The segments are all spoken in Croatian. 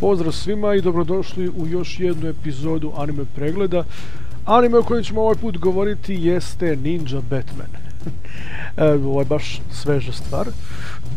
Pozdrav svima i dobrodošli u još jednu epizodu anime pregleda. Anime o kojem ćemo ovaj put govoriti jeste Ninja Batman. Ovo je baš sveža stvar.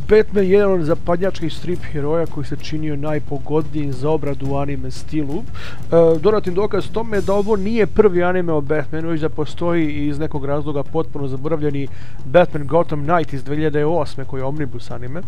Batman je jedan od zapadnjačkih strip heroja koji se činio najpogodnijim za obradu u anime stilu. E, dodatni dokaz tome je da ovo nije prvi anime o Batmanu, već da postoji iz nekog razloga potpuno zaboravljeni Batman Gotham Knight iz 2008. koji je omnibus anime.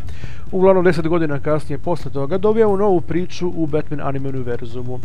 Uglavnom 10 godina kasnije posle toga dobijamo novu priču u Batman anime univerzumu.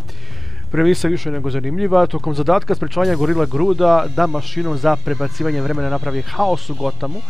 Premisa više nego zanimljiva. Tokom zadatka sprečavanja Gorila Gruda da mašinom za prebacivanje vremena napravi haos u Gothamu,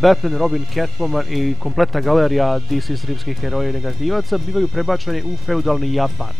Batman, Robin, Catwoman i kompletna galerija DC stripskih heroja i negativaca bivaju prebačeni u feudalni Japan.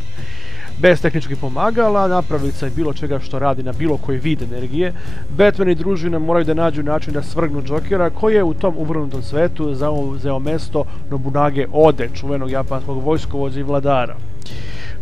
Bez tehničkih pomagala, napravica i bilo čega što radi na bilo koji vid energije, Batman i družina moraju da nađu način da svrgnu Jokera koji je u tom uvrnutom svetu zauzeo mesto Nobunage Ode, čuvenog japanskog vojskovođa i vladara.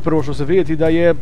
Prvo što se vidjeti da je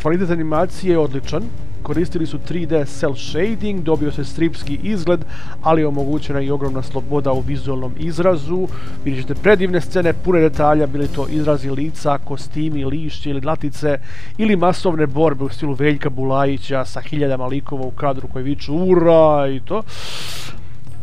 Kvalitet animacije je odličan, koristili su 3D cel shading, dobio se stripski izgled, ali je omogućena i ogromna sloboda u vizualnom izrazu. Vidjet ćete predivne scene, pune detalja, bili to izrazi lica, kostimi, lišće ili latice, ili masovne borbe u stilu Veljka Bulajića sa hiljadama likova u kadru koji viču ura i to.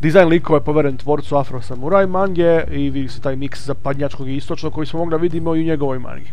Dizajn likova je poveren tvorcu Afro Samurai mange i vidi se taj miks zapadnjačkog i istočnog koji smo mogli vidimo i u njegovoj mangi.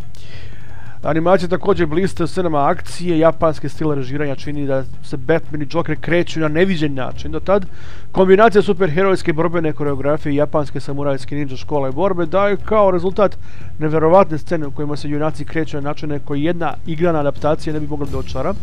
Animacija također bliste u scenama akcije, japanski stil režiranja čini da se Batman i Joker kreću na neviđen način do tad. Kombinacija superherojske borbene koreografije i japanske samurajske ninja škole borbe daje kao rezultat neverovatne scene u kojima se junaci kreću na načine koji jedna igrana adaptacija ne bi mogla dočara.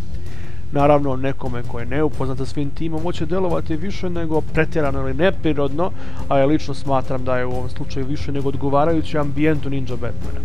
Naravno, nekome ko je neupoznat sa svim timom hoće delovati više nego pretjerano ili neprirodno, a ja lično smatram da je u ovom slučaju više nego odgovarajući ambijentu Ninja Batmana.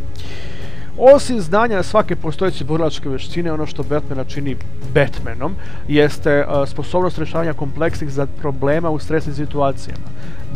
Osim znanja svake postojeće borilačke vještine, ono što Batmana čini Batmanom, jeste sposobnost rješavanja kompleksnih problema u stresnim situacijama.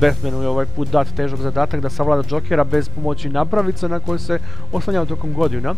Batmanu je ovaj put dat težak zadatak da savlada Jokera bez pomoći napravica na koje se oslanjao tokom godina.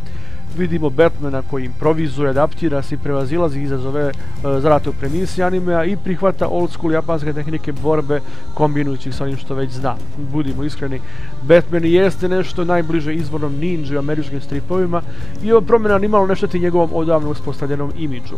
Vidimo Batmana koji improvizuje, adaptira se i prevazilazi izazove e, u premisi animea i prihvata old school japanske tehnike borbe kombinujući sa onim što već zna. Budimo iskreni, Batman jeste nešto najbliže izvornom ninja u američkim stripovima i ova promjena nimalo ne šteti njegovom odavno uspostavljenom imidžu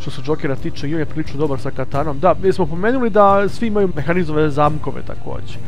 što se Jokera tiče i on je prilično dobar sa katanom. Da, mi smo pomenuli da svi imaju mehanizove zamkove također.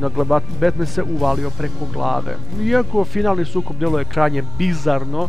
Dakle, Batman se uvalio preko glave. Iako finalni sukob je krajnje bizarno,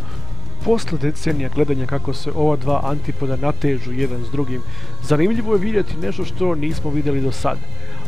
posle decenija gledanja kako se ova dva antipoda natežu jedan s drugim, zanimljivo je vidjeti nešto što nismo vidjeli do sad.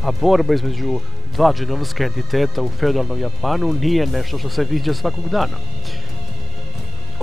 A borba između dva džinovska entiteta u feudalnom Japanu nije nešto što se viđa svakog dana.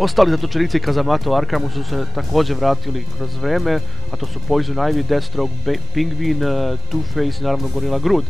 Ostali zatočenici Kazamato Arkhamu su se također vratili kroz vreme, a to su Poison Ivy, Deathstroke, Penguin, uh, Two-Face i naravno Gorilla Groot.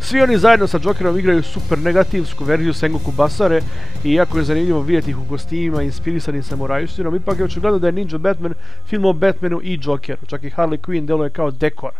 Svi oni zajedno sa Jokerom igraju super negativsku verziju Sengoku Basare i iako je zanimljivo vidjeti ih u kostimima inspirisanim samurajustinom, ipak je očigledno da je Ninja Batman film o Batmanu i Jokeru, čak i Harley Quinn deluje kao dekor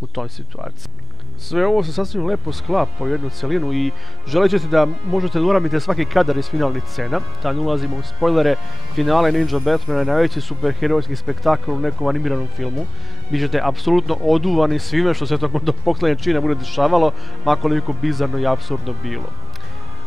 u toj situaciji. Sve ovo se sasvim lepo sklapa u jednu celinu i želit ćete da možete da uramite svaki kadar iz finalnih scena, ne ulazimo u spoilere, finale Ninja Batmana je najveći superherojski spektakl u nekom animiranom filmu. ćete apsolutno oduvani svime što se tokom do poklanja čina bude dešavalo, makoliko bizarno i absurdno bilo.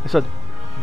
E sad,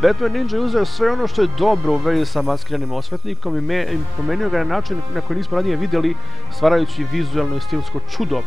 Batman Ninja je uzeo sve ono što je dobro u vezi sa maskiranim osvetnikom i, i promenio ga na način na koji nismo ranije vidjeli, stvarajući vizualno i stilsko čudo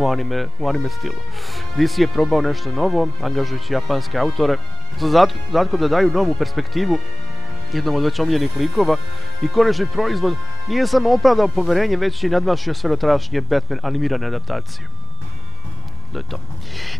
u anime, u anime stilu. DC je probao nešto novo, angažujući japanske autore, zadatkom da daju novu perspektivu jednom od već omiljenih likova i konačni proizvod nije samo opravdao poverenje, već i nadmašio sve dotrašnje Batman animirane adaptacije. To je to.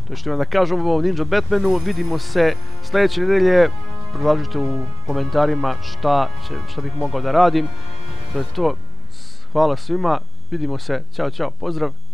To što imam da kažem o Ninja Batmanu, vidimo se sljedeće nedelje, predlažite u komentarima šta, šta bih mogao da radim. To je to. Hvala svima, vidimo se, ćao, ćao, pozdrav.